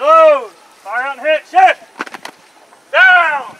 Load. Fire out and hit. Down.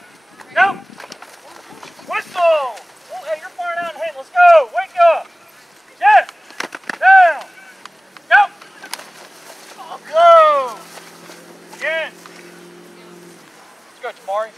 Whistle. Oh, hey, you're firing out and. Let's go. Wake up. Down. Go. Let's go, Tamari.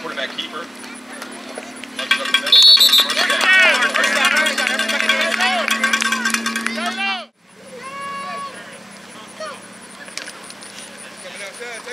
quarterback keeper.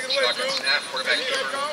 Shotgun snap, quarterback keeper.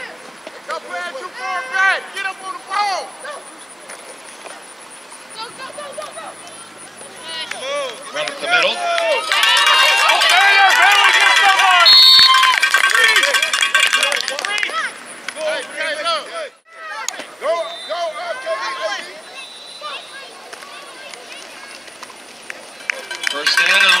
down,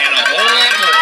and a whole lot more.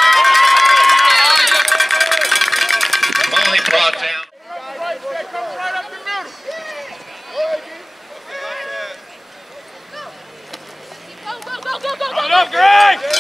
Molly brought down. Go, go, go, go, go, go! Hold up, Greg!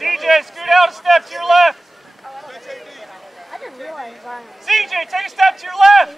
CJ, scoot out a step to your left. I didn't realize CJ, take a step to your left.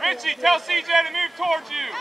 Richie, tell CJ to move towards you.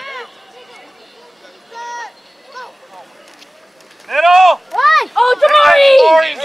Middle. One. Oh, Damari.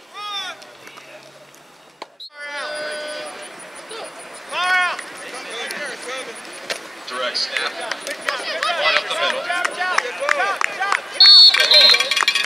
Snap. One up the middle. Come on.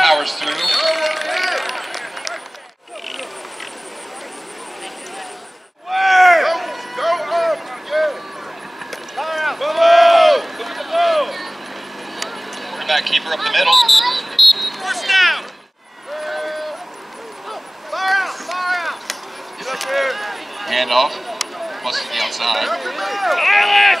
Be. Silas!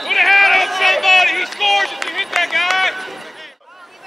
Put a hand on somebody. He scores if you hit that guy.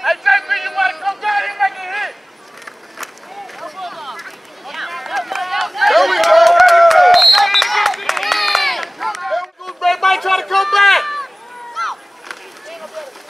Hey, JP, you want to come down here and make a hit? There we go. Everybody try to come back.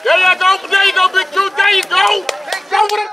There you go. There you go, Big Two. There you go. Go with it.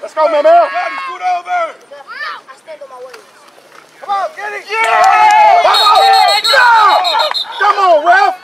Let's go, man, man. Daddy, scoot over. I stand on my way. Come on, get it. Yeah! Come on! Yeah! Come on, Ralph!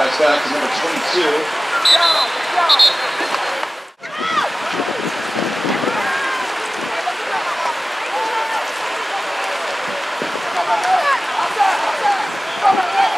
Pass back to number 22.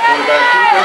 Quarterback keeper.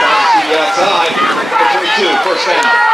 Passes to the outside. Number 22, first down.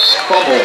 Fumble.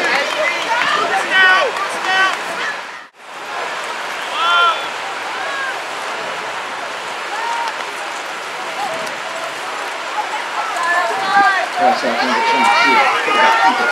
Pass back to number 22. Quarterback keeper.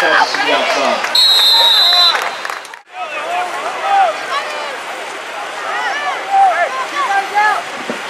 Passes to the outside.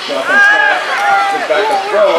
Shotgun snap. Goes back to throw.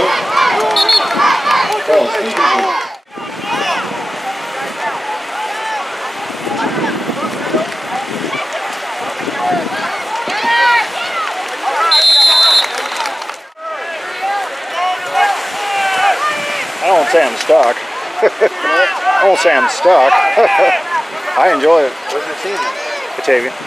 Ball is incomplete. I don't say I'm stuck. I won't say I'm stuck. I enjoy it. What's your team? Batavia. You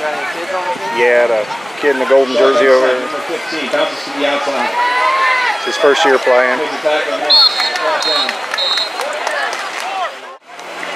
got any kids on? Yeah, the kid in the golden jersey over there. Number 15 bounces to. It's his first year playing. Takes it back on that. Ball down.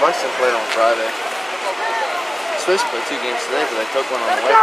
Buxton played on Friday. Supposed to play two games today, but they took one on the way.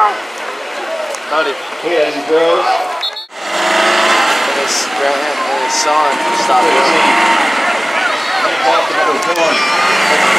Howdy. Hit as he throws. And his, grand- and his son stopped 15. him. Handoff to number one.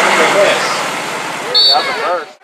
Number miss. Yeah, the first.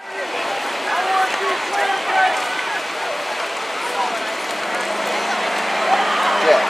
Yeah.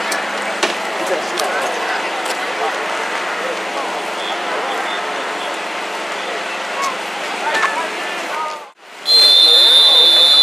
You can see that.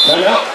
Timeout.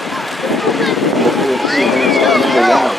Number 15 hands off number one.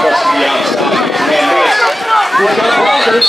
Press to the outside. Man miss. He's got blockers.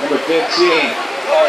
Number 15.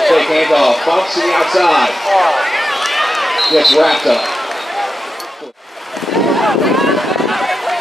Take handoff. Bumps to the outside. Gets wrapped up.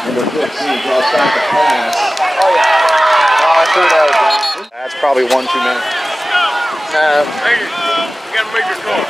Number 15 draws back the pass. Oh, yeah. I threw that again. That's probably one too many. No. You gotta make your call.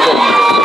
Oh,